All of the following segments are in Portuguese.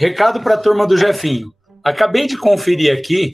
recado para a turma do Jefinho. Acabei de conferir aqui.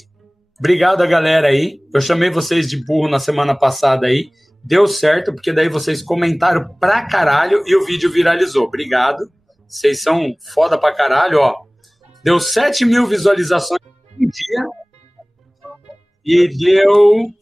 Obrigado a galera aí. Eu chamei vocês de burro na semana passada aí. Deu certo, porque daí vocês comentaram pra caralho e o vídeo viralizou. Obrigado. Vocês são foda pra caralho, ó. Deu 7 mil visualizações em dia. E deu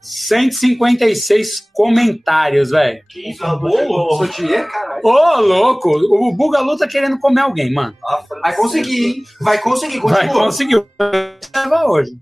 156 comentários, velho. Que caralho. Ô, louco! O Bugalu tá querendo comer alguém, mano. Vai conseguir, hein? Vai conseguir, Vai continua. conseguir. Leva hoje.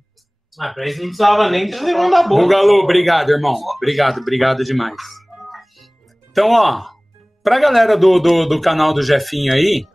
Ah, pra isso não precisava nem ter levado a boca. Bugalu, obrigado, irmão. Obrigado, obrigado demais. Então, ó, pra galera do, do, do canal do Jefinho aí,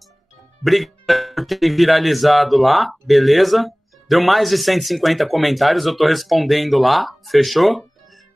obrigado por ter viralizado lá, beleza? Deu mais de 150 comentários, eu tô respondendo lá, fechou?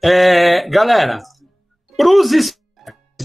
É, galera, pros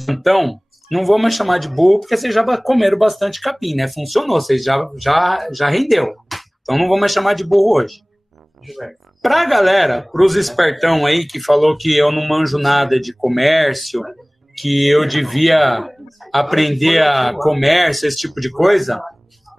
então, não vou mais chamar de burro, porque vocês já comeram bastante capim, né? Funcionou, vocês já, já, já rendeu. Então não vou mais chamar de burro hoje. Pra galera, pros espertão aí que falou que eu não manjo nada de comércio, que eu devia aprender a comércio, esse tipo de coisa,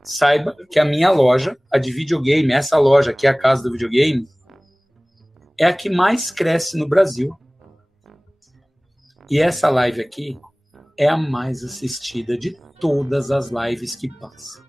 saiba que a minha loja, a de videogame, essa loja aqui, a casa do videogame, é a que mais cresce no Brasil. E essa live aqui é a mais assistida de todas as lives que passam.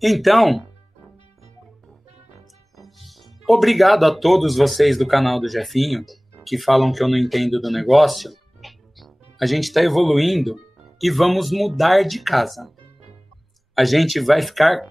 Então, obrigado a todos vocês do canal do Jefinho que falam que eu não entendo do negócio. A gente está evoluindo e vamos mudar de casa. A gente vai ficar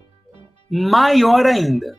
maior ainda.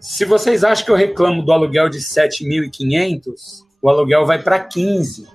Se vocês acham que eu reclamo do aluguel de 7.500, o aluguel vai para 15.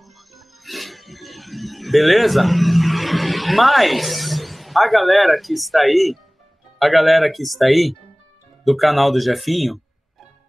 Beleza? Mas a galera que está aí, a galera que está aí do canal do Jefinho,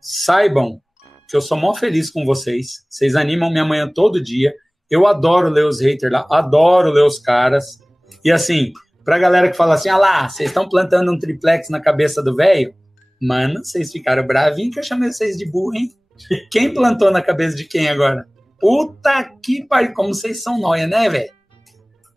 saibam que eu sou mó feliz com vocês. Vocês animam minha manhã todo dia. Eu adoro ler os haters lá, adoro ler os caras. E assim, pra galera que fala assim, ah lá, vocês estão plantando um triplex na cabeça do velho? Mano, vocês ficaram bravinhos que eu chamei vocês de burro, hein? Quem plantou na cabeça de quem agora? Puta que pariu, como vocês são nóia, né, velho?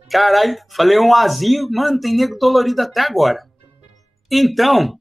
Caralho, falei um azinho, mano, tem nego dolorido até agora. Então,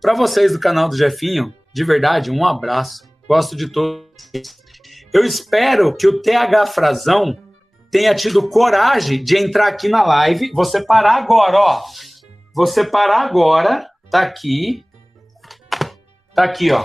para vocês do canal do Jefinho, de verdade, um abraço. Gosto de todos. Eu espero que o TH Frazão tenha tido coragem de entrar aqui na live. Vou separar agora, ó. Vou separar agora. Tá aqui. Tá aqui, ó.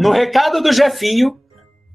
No recado do Jefinho,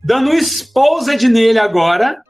dando exposed nele agora.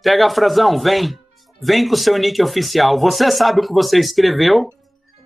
TH Frazão, vem. Vem com o seu nick oficial. Você sabe o que você escreveu.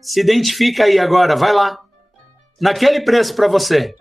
Se identifica aí agora, vai lá. Naquele preço para você.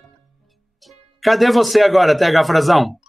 Cadê você agora, TH Frazão?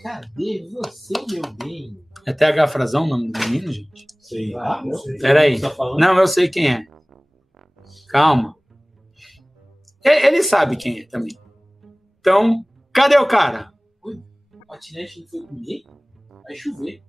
Cadê você, meu bem? É TH Frazão o nome do menino, gente? Sei lá, não sei. Peraí. Tá? Não, eu sei quem é. Calma. Ele sabe quem é também. Então, cadê o cara? O patinete não foi comigo? Vai chover.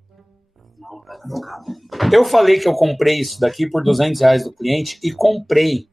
Eu falei que eu comprei isso daqui por 200 reais do cliente e comprei.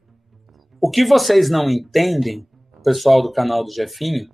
O que vocês não entendem, pessoal do canal do Jefinho,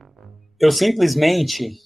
eu simplesmente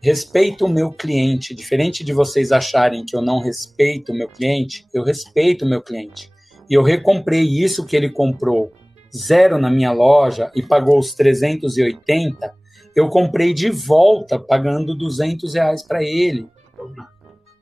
respeito o meu cliente. Diferente de vocês acharem que eu não respeito o meu cliente, eu respeito o meu cliente. E eu recomprei isso que ele comprou zero na minha loja e pagou os 380, eu comprei de volta pagando 200 reais para ele.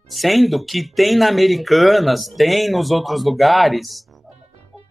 Sendo que tem na Americanas, tem nos outros lugares,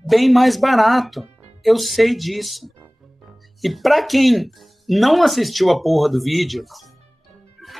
bem mais barato. Eu sei disso. E para quem não assistiu a porra do vídeo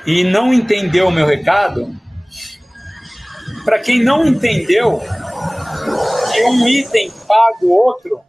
e não entendeu o meu recado, para quem não entendeu que um item paga o outro,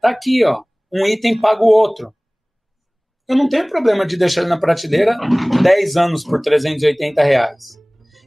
tá aqui, ó. Um item paga o outro. Eu não tenho problema de deixar ele na prateleira 10 anos por 380 reais.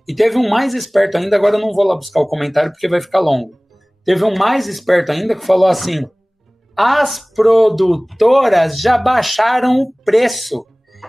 E teve um mais esperto ainda, agora eu não vou lá buscar o comentário porque vai ficar longo. Teve um mais esperto ainda que falou assim: as produtoras já baixaram o preço.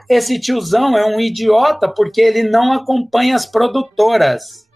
Esse tiozão é um idiota porque ele não acompanha as produtoras.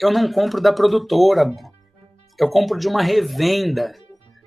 Eu não compro da produtora, eu compro de uma revenda.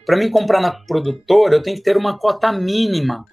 Para mim comprar na produtora, eu tenho que ter uma cota mínima.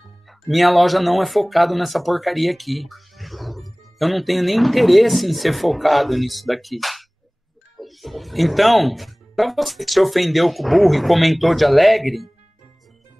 Minha loja não é focada nessa porcaria aqui. Eu não tenho nem interesse em ser focado nisso daqui. Então, para você que se ofendeu com o burro e comentou de alegre,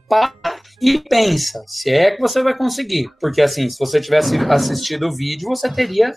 para e pensa se é que você vai conseguir. Porque, assim, se você tivesse assistido o vídeo, você teria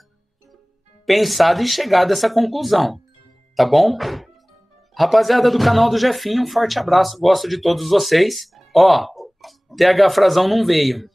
pensado e chegado a essa conclusão. Tá bom? Rapaziada do canal do Jefinho, um forte abraço. Gosto de todos vocês. Ó, TH Frazão não veio.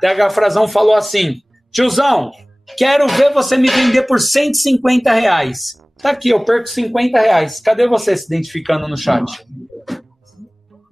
TH Frazão falou assim: tiozão, quero ver você me vender por 150 reais. Tá aqui, eu perco 50 reais. Cadê você se identificando no chat?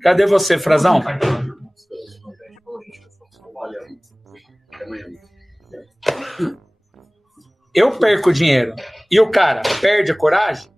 Cadê você, Frazão? Eu perco dinheiro. E o cara perde a coragem?